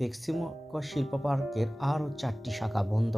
বেক্সিমকো শিল্প পার্কের আরও চারটি শাখা বন্ধ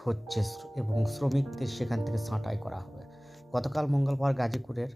হচ্ছে এবং শ্রমিকদের সেখান থেকে ছাঁটাই করা হবে। গতকাল মঙ্গলবার গাজীপুরের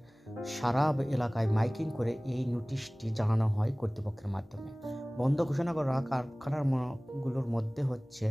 সারাব এলাকায় মাইকিং করে এই নোটিশটি জানানো হয় কর্তৃপক্ষের মাধ্যমে। বন্ধ ঘোষণা করা কারখানারগুলোর মধ্যে হচ্ছে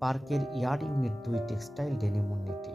পার্কের ইয়ার্ড ইউনিট দুই, টেক্সটাইল, ডেনিম ইউনিটি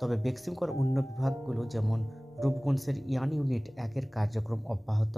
তবে বেক্সিমকোর অন্য বিভাগগুলো যেমন রূপগঞ্জের ইয়ান ইউনিট একের কার্যক্রম অব্যাহত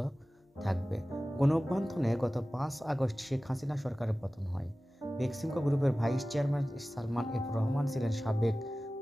থাকবে। গণ অভ্যন্থনে গত পাঁচ আগস্ট শেখ হাসিনা সরকারের পতন হয়। বেক্সিমকো গ্রুপের vice chairman Salman F Rahman ছিলেন সাবেক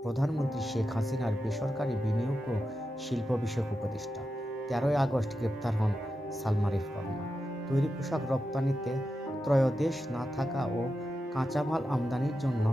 প্রধানমন্ত্রী শেখ হাসিনার বেসরকারি বিনিয়োগ ও শিল্প বিষয়ক উপদেষ্টা। তেরোই আগস্ট গ্রেপ্তার হন সালমান এফ রহমান। তৈরি পোশাক রপ্তানিতে ত্রয়োদেশ না থাকা ও কাঁচামাল আমদানির জন্য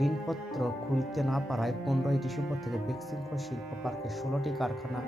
ঋণপত্র খুলতে না পারায় পনেরোই ডিসেম্বর থেকে বেক্সিমকো শিল্প পার্কের ষোলোটি কারখানা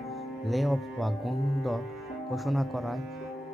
লে অফ বা বন্ধ ঘোষণা করা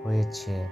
হয়েছে।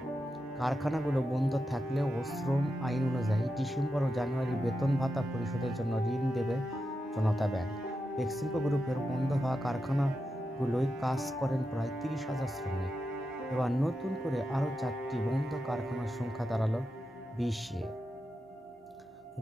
কারখানাগুলো বন্ধ থাকলেও শ্রম আইন অনুযায়ী ডিসেম্বর ও জানুয়ারি বেতন ভাতা পরিশোধের জন্য ঋণ দেবে জনতা ব্যাংক। বেক্সিমকো গ্রুপের বন্ধ হওয়া কারখানাগুলোই কাজ করেন প্রায় তিরিশ হাজার শ্রমিক। এবার নতুন করে আরও চারটি বন্ধ কারখানার সংখ্যা দাঁড়াল বিশে।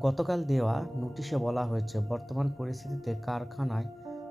গতকাল দেওয়া নোটিশে বলা হয়েছে, বর্তমান পরিস্থিতিতে কারখানায়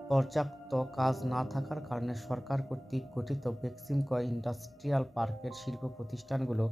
পর্যাপ্ত কাজ না থাকার কারণে সরকার কর্তৃক গঠিত বেক্সিমকো ইন্ডাস্ট্রিয়াল পার্কের শিল্প প্রতিষ্ঠানগুলো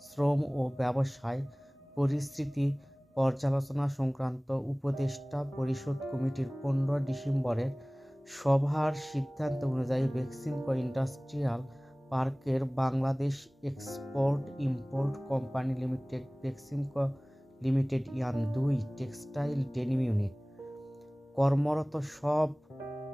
শ্রম ও ব্যবসায় পরিস্থিতি পর্যালোচনা সংক্রান্ত উপদেষ্টা পরিষদ কমিটির পনেরো ডিসেম্বরের সভার সিদ্ধান্ত অনুযায়ী বেক্সিমকো ইন্ডাস্ট্রিয়াল পার্কের Bangladesh export import company limited, Beximco limited yarn দুই টেক্সটাইল ডেনিম ইউনিট। কর্মরত সব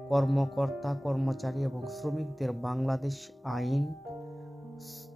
কর্মকর্তা, কর্মচারী এবং শ্রমিকদের বাংলাদেশ আইন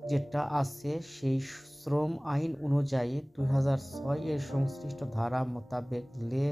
যেটা আছে সেই শ্রম আইন অনুযায়ী দুই হাজার ছয় এর সংশ্লিষ্ট ধারা মোতাবেক লে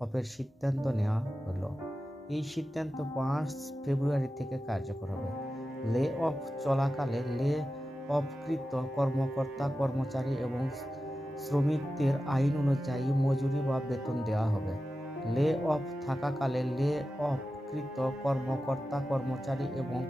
অফের সিদ্ধান্ত নেওয়া হলো। এই সিদ্ধান্ত পাঁচ ফেব্রুয়ারি থেকে কার্যকর হবে। লে অফ চলাকালে লে অফকৃত কর্মকর্তা, কর্মচারী এবং শ্রমিকদের আইন অনুযায়ী মজুরি বা বেতন দেওয়া হবে। লে অফ থাকাকালে লে অফকৃত কর্মকর্তা, কর্মচারী এবং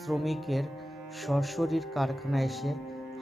শ্রমিকের সশরীর কারখানায় এসে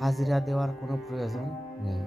হাজিরা দেওয়ার কোনো প্রয়োজন নেই।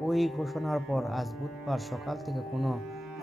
ওই ঘোষণার পর আজ বুধবার সকাল থেকে কোনো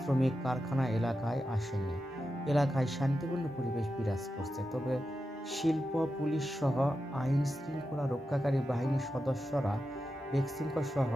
শ্রমিক কারখানা এলাকায় আসেনি। এলাকায় শান্তিপূর্ণ পরিবেশ বিরাজ করছে। তবে শিল্প, পুলিশ সহ আইন শৃঙ্খলা রক্ষাকারী বাহিনীর সদস্যরা বেক্সিমকো সহ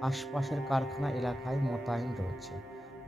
আশপাশের কারখানা এলাকায় মোতায়েন রয়েছে।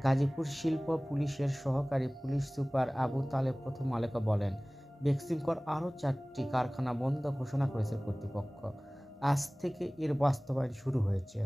গাজীপুর শিল্প পুলিশের সহকারী পুলিশ সুপার আবু তালে প্রথম আলেকা বলেন, বেক্সিমকর আরও চারটি কারখানা বন্ধ ঘোষণা করেছে কর্তৃপক্ষ। আজ থেকে এর বাস্তবায়ন শুরু হয়েছে।